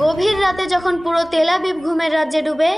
গভীর রাতে যখন পুরো তেলাবিব ঘুমের রাজ্যে ডুবে,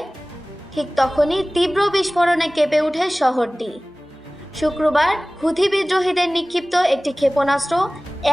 ঠিক তখনই তীব্র বিস্ফোরণে কেঁপে ওঠে শহরটি। শুক্রবার হুথি বিদ্রোহীদের নিক্ষিপ্ত একটি ক্ষেপণাস্ত্র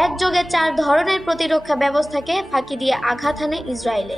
একযোগে চার ধরনের প্রতিরক্ষা ব্যবস্থাকে ফাঁকি দিয়ে আঘাত হানে ইসরায়েলে।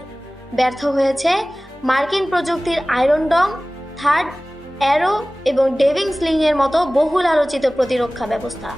ব্যর্থ হয়েছে মার্কিন প্রযুক্তির আয়রন ডম, থার্ড অ্যারো এবং ডেভিং স্লিং এর মতো বহুল আলোচিত প্রতিরক্ষা ব্যবস্থা।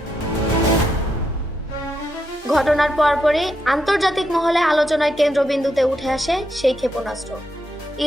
ঘটনার পরপরই আন্তর্জাতিক মহলে আলোচনার কেন্দ্রবিন্দুতে উঠে আসে সেই ক্ষেপণাস্ত্র।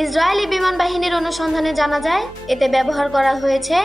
ইসরায়েলি বিমান বাহিনীর অনুসন্ধানে জানা যায়, এতে ব্যবহার করা হয়েছে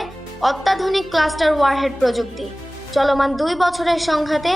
অত্যাধুনিক ক্লাস্টার ওয়ারহেড প্রযুক্তি। চলমান দুই বছরের সংঘাতে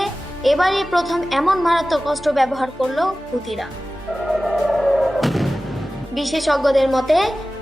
এবারই প্রথম এমন মারাত্মক অস্ত্র ব্যবহার করল হুতিরা। বিশেষজ্ঞদের মতে,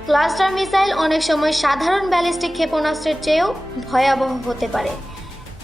ক্লাস্টার মিসাইল অনেক সময় সাধারণ ব্যালিস্টিক ক্ষেপণাস্ত্রের চেয়েও ভয়াবহ হতে পারে।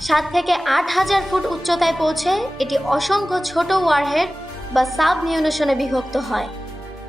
সাত থেকে আট হাজার ফুট উচ্চতায় পৌঁছে এটি অসংখ্য ছোট ওয়ারহেড বা সাব মিউনিশনে বিভক্ত হয়,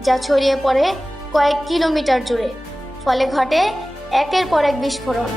যা ছড়িয়ে পড়ে কয়েক কিলোমিটার জুড়ে, ফলে ঘটে একের পর এক বিস্ফোরণ।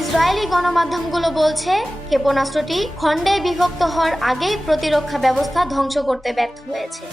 ইসরায়েলি গণমাধ্যমগুলো বলছে, ক্ষেপণাস্ত্রটি খণ্ডে বিভক্ত হওয়ার আগেই প্রতিরক্ষা ব্যবস্থা ধ্বংস করতে ব্যর্থ হয়েছে।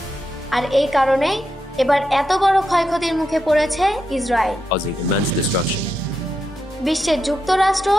আর এই কারণেই এবার এত বড় ক্ষয়ক্ষতির মুখে পড়েছে ইসরায়েল. বিশ্বের যুক্তরাষ্ট্র,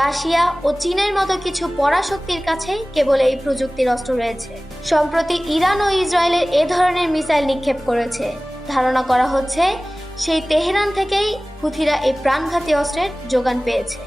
রাশিয়া ও চীনের মতো কিছু পরাশক্তির কাছেই কেবল এই প্রযুক্তির অস্ত্র রয়েছে। সম্প্রতি ইরান ও ইসরায়েলের এ ধরনের মিসাইল নিক্ষেপ করেছে। ধারণা করা হচ্ছে, সেই তেহরান থেকেই হুথিরা এই প্রাণঘাতী অস্ত্রের যোগান পেয়েছে।